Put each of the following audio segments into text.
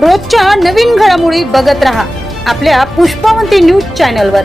रोजच्या नवीन घडामोडी बघत रहा आपल्या पुष्पावंती न्यूज चॅनलवर.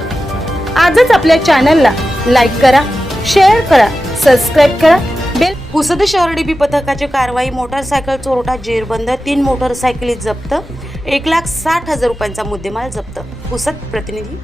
आजच आपल्या चॅनलला लाईक करा शेअर करा सबस्क्राईब करा. बेल पुसद शहर डीबी पथकाची कारवाई मोटारसायकल चोरटा जेरबंद तीन मोटारसायकली जप्त एक लाख साठ हजार रुपयांचा मुद्देमाल जप्त. पुसद प्रतिनिधी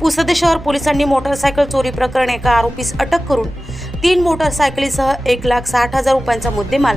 पुसद शहर पोलिसांनी मोटारसायकल चोरी प्रकरणी एका आरोपीस अटक करून तीन मोटारसायकलीसह एक लाख साठ हजार रुपयांचा मुद्देमाल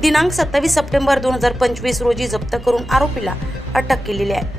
दिनांक सत्तावीस सप्टेंबर दोन हजार पंचवीस रोजी जप्त करून आरोपीला अटक केलेली आहे.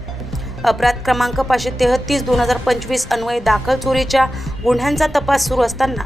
अपराध क्रमांक पाचशे तेहतीस दोन हजार पंचवीस अन्वये दाखल चोरीच्या गुन्ह्यांचा तपास सुरू असताना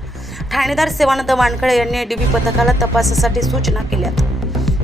ठाणेदार सेवानंद वानखळे यांनी डीबी पथकाला तपासासाठी सूचना केल्यात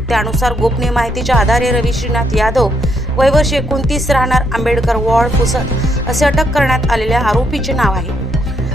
त्यानुसार गोपनीय माहितीच्या आधारे रवी श्रीनाथ यादव वयवर्ष एकोणतीस राहणार आंबेडकर वॉर्ड पुसद असे अटक करण्यात आलेल्या आरोपीचे नाव आहे.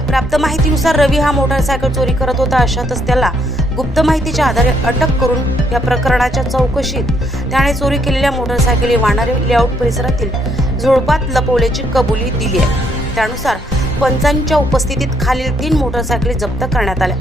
प्राप्त माहितीनुसार रवी हा मोटारसायकल चोरी करत होता अशातच त्याला गुप्त माहितीच्या आधारे अटक करून या प्रकरणाच्या चौकशीत त्याने चोरी केलेल्या मोटरसायकली वाणारे लेआउट परिसरातील झुडपात लपवल्याची कबुली दिली आहे. त्यानुसार पंचांच्या उपस्थितीत खालील तीन मोटरसायकली जप्त करण्यात आल्या.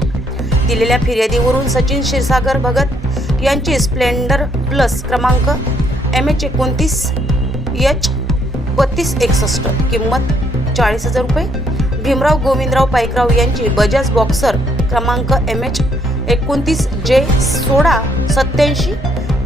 दिलेल्या फिर्यादीवरून सचिन क्षीरसागर भगत यांची स्प्लेंडर प्लस क्रमांक एम एच एकोणतीस एच बत्तीस एकसष्ट किंमत चाळीस हजार रुपये भीमराव गोविंदराव पाईकराव यांची बजाज बॉक्सर क्रमांक एम एच एकोणतीस जे सोळा सत्याऐंशी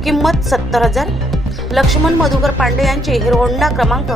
किंमत सत्तर हजार. लक्ष्मण मधुकर पांडे यांचे हिरोहोंडा क्रमांक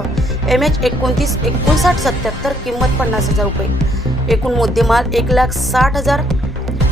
एम एच एकोणतीस एकोणसाठ सत्याहत्तर किंमत पन्नास हजार रुपये. एकूण मुद्देमाल एक लाख साठ हजार.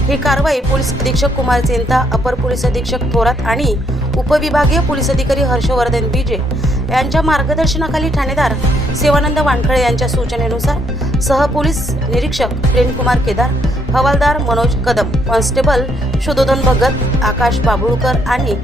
ही कारवाई पोलीस अधीक्षक कुमार चिंता अपर पोलीस अधीक्षक थोरात आणि उपविभागीय पोलीस अधिकारी हर्षवर्धन बीजे यांच्या मार्गदर्शनाखाली ठाणेदार सेवानंद वानखळे यांच्या सूचनेनुसार सहपोलीस निरीक्षक प्रेमकुमार केदार हवालदार मनोज कदम कॉन्स्टेबल शुद्धोधन भगत आकाश बाबुळकर आणि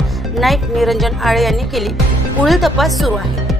नाईक निरंजन आळे यांनी केली. पुढील तपास सुरू आहे.